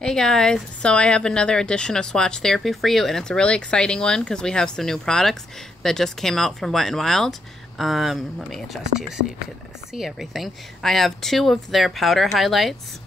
Hey guys, so I have another edition of Swatch Therapy for you, and it's a really exciting one because we have some new products that just came out from Wet n Wild. Um, let me adjust you so you can see everything. I have two of their powder highlights.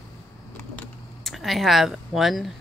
I have one,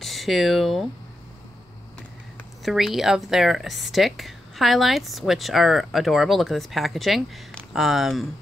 two, three of their stick highlights, which are adorable. Look at this packaging. Um,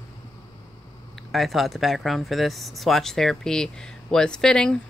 I thought the background for this swatch therapy was fitting.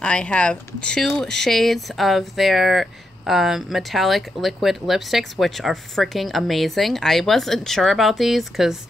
I have two shades of their um, metallic liquid lipsticks, which are freaking amazing. I wasn't sure about these because,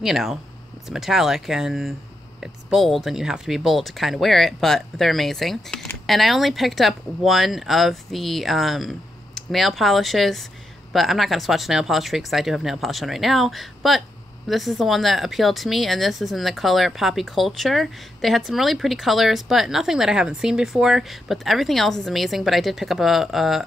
you know, it's metallic and it's bold and you have to be bold to kind of wear it, but they're amazing. And I only picked up one of the um, nail polishes, but I'm not going to swatch nail polish for because I do have nail polish on right now. But this is the one that appealed to me, and this is in the color Poppy Culture. They had some really pretty colors, but nothing that I haven't seen before. But everything else is amazing, but I did pick up a,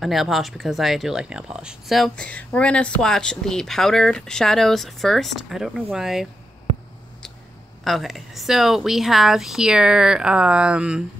a, a nail polish because I do like nail polish. So we're going to swatch the powdered shadows first. I don't know why. Okay, so we have here, um,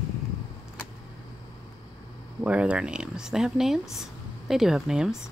where are their names? They have names? They do have names.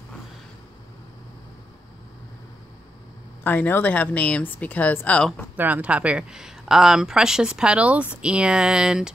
I know they have names because, oh, they're on the top here. Um, Precious Petals and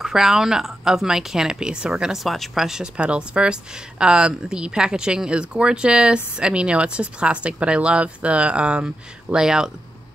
Crown of My Canopy. So we're going to swatch Precious Petals first. Um, the packaging is gorgeous. I mean, you know, it's just plastic, but I love the um, layout,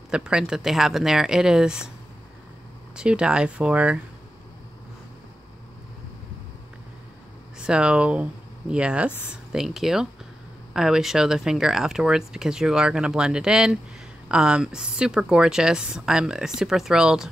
the print that they have in there. It is to die for. So, yes, thank you. I always show the finger afterwards because you are going to blend it in. Um, super gorgeous. I'm super thrilled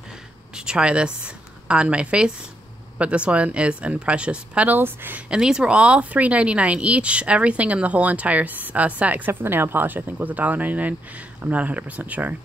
to try this on my face. But this one is in Precious Petals. And these were all $3.99 each. Everything in the whole entire uh, set, except for the nail polish, I think was $1.99. I'm not 100% sure.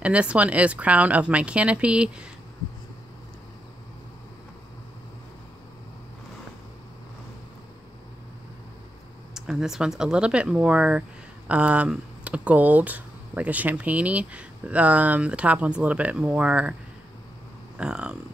And this one is Crown of My Canopy. And this one's a little bit more um, gold, like a champagne um, the top one's a little bit more, um,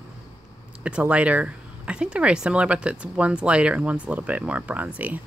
it's a lighter, I think they're very similar, but it's, one's lighter and one's a little bit more bronzy.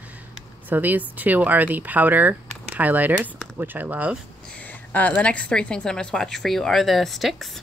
So these two are the powder highlighters, which I love. Uh, the next three things that I'm going to swatch for you are the sticks.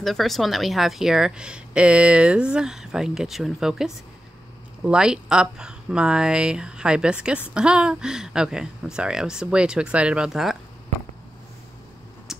The first one that we have here is, if I can get you in focus, Light Up My Hibiscus. okay, I'm sorry. I was way too excited about that.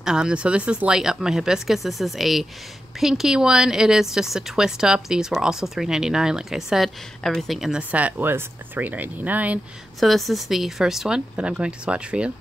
Um, so this is Light Up My Hibiscus. This is a pinky one. It is just a twist up. These were also $3.99. Like I said, everything in the set was $3.99. So this is the first one that I'm going to swatch for you.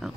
Oh,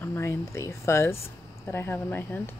mind the fuzz that I have in my hand.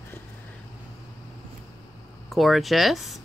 Gorgeous.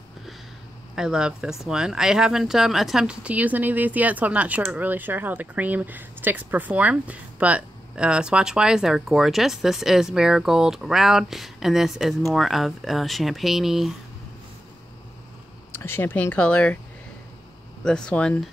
I love this one. I haven't um, attempted to use any of these yet, so I'm not sure really sure how the cream sticks perform. But uh, swatch-wise, they're gorgeous. This is Marigold Round, and this is more of a champagne champagne color. This one,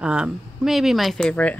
um, maybe my favorite.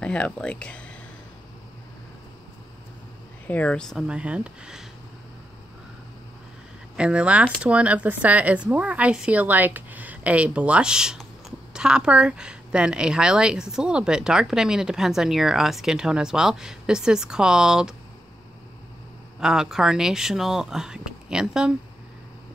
I have like hairs on my hand. And the last one of the set is more, I feel like, a blush topper than a highlight because it's a little bit dark, but I mean, it depends on your uh, skin tone as well. This is called uh, Carnational uh, Anthem.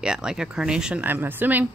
Yeah, like a carnation, I'm assuming.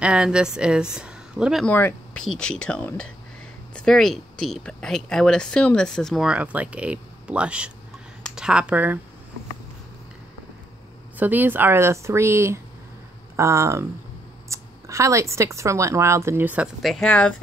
And this is a little bit more peachy toned. It's very deep. I, I would assume this is more of like a blush topper. So these are the three um, highlight sticks from Wet n Wild, the new set that they have.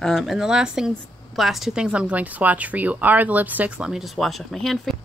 Um, and the last things, last two things I'm going to swatch for you are the lipsticks. Let me just wash off my hand for you.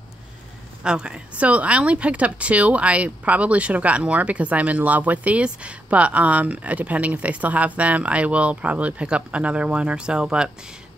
Okay, so I only picked up two. I probably should have gotten more because I'm in love with these. But um, depending if they still have them, I will probably pick up another one or so. But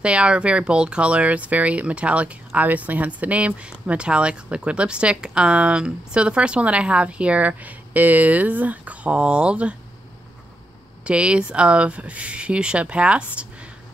they are very bold colors, very metallic, obviously hence the name, metallic liquid lipstick. Um, so the first one that I have here is called Days of Fuchsia Past.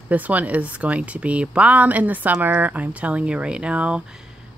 This one is going to be bomb in the summer. I'm telling you right now.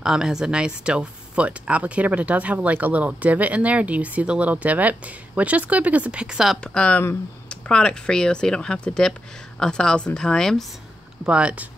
Um, it has a nice doe foot applicator, but it does have like a little divot in there. Do you see the little divot? Which is good because it picks up um, product for you so you don't have to dip a thousand times. But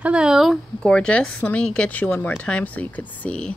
hello, gorgeous. Let me get you one more time so you could see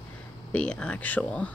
the actual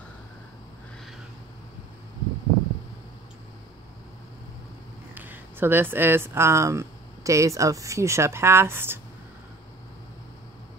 So this is um, Days of Fuchsia Past.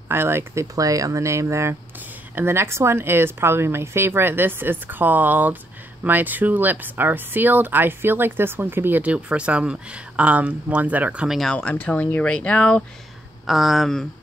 I like the play on the name there. And the next one is probably my favorite. This is called My Tulips Are Sealed. I feel like this one could be a dupe for some um, ones that are coming out. I'm telling you right now. Um,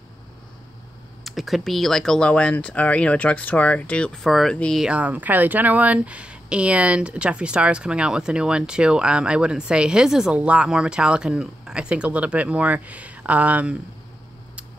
it could be like a low end or, you know, a drugstore dupe for the um, Kylie Jenner one and Jeffree Star is coming out with a new one too. Um, I wouldn't say his is a lot more metallic and I think a little bit more um,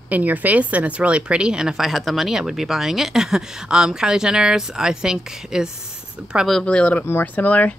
in your face, and it's really pretty. And if I had the money, I would be buying it. um, Kylie Jenner's, I think, is probably a little bit more similar.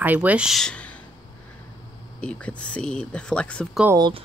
I wish you could see the flecks of gold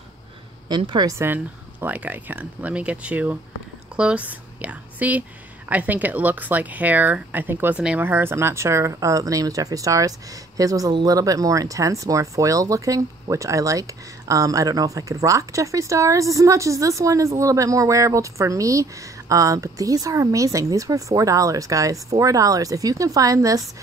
in person like I can. Let me get you close. Yeah, see? I think it looks like hair. I think was the name of hers. I'm not sure uh, the name is Jeffree Stars. His was a little bit more intense, more foiled looking, which I like. Um, I don't know if I could rock Jeffree Stars as much as this one is a little bit more wearable for me. Um, but these are amazing. These were $4, guys. $4. If you can find this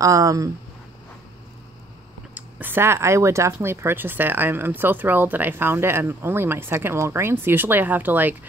um, set, I would definitely purchase it. I'm, I'm so thrilled that I found it and only my second Walgreens. Usually I have to like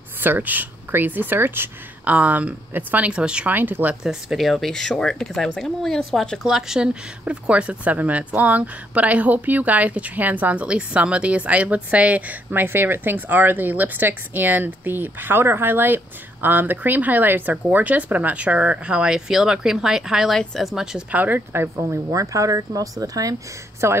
search crazy search. Um, it's funny because I was trying to let this video be short because I was like, I'm only going to swatch a collection, but of course it's seven minutes long. But I hope you guys get your hands on at least some of these. I would say my favorite things are the lipsticks and the powder highlight. Um, the cream highlights are gorgeous, but I'm not sure how I feel about cream hi highlights as much as powdered. I've only worn powdered most of the time, so I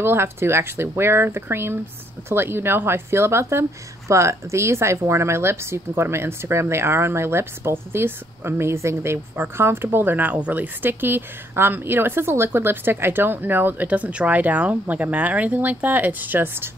will have to actually wear the creams to let you know how I feel about them. But these I've worn on my lips. You can go to my Instagram. They are on my lips. Both of these, amazing. They are comfortable. They're not overly sticky. Um, you know, it says a liquid lipstick. I don't know. It doesn't dry down like a matte or anything like that. It's just,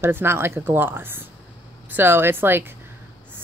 but it's not like a gloss. So it's like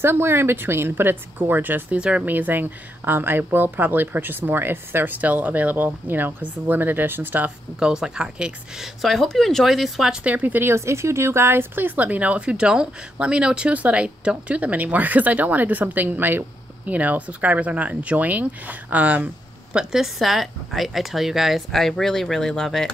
somewhere in between, but it's gorgeous. These are amazing. Um, I will probably purchase more if they're still available, you know, because the limited edition stuff goes like hotcakes. So I hope you enjoy these swatch therapy videos. If you do, guys, please let me know. If you don't, let me know too so that I don't do them anymore because I don't want to do something my, you know, subscribers are not enjoying. Um, but this set, I, I tell you guys, I really, really love it.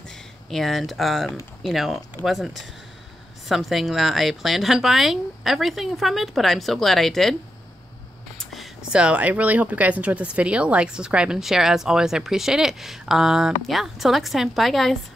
And, um, you know, it wasn't something that I planned on buying everything from it, but I'm so glad I did. So I really hope you guys enjoyed this video. Like, subscribe, and share. As always, I appreciate it. Um, yeah, till next time. Bye, guys.